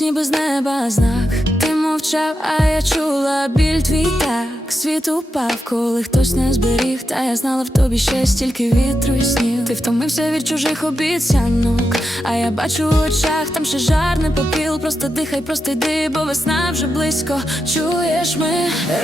ніби з неба знак. Ти мовчав, а я чула біль твій так. Світ упав, коли хтось не зберіг. Та я знала в тобі ще стільки вітру і снів. Ти втомився від чужих обіцянок. А я бачу в очах, там ще жар не попіл. Просто дихай, просто йди, бо весна вже близько. Чуєш ми,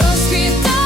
розквітай,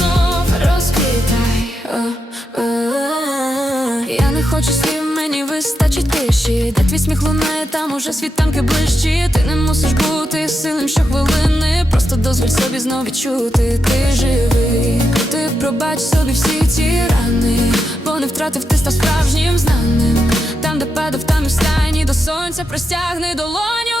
Слів, мені вистачить тиші. Де твій сміх лунає, там уже світанки ближчі. Ти не мусиш бути сильним щохвилини. Просто дозволь собі знов відчути. Ти живий, ти пробач собі всі ці рани, бо не втратив ти став справжнім знаним. Там, де падав, там і встань, і до сонця простягни долоню.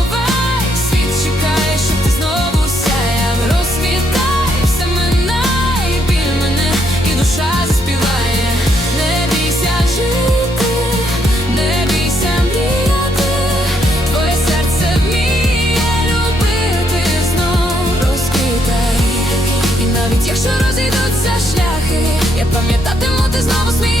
якщо розійдуться шляхи, я пам'ятатиму, ти знову сміх.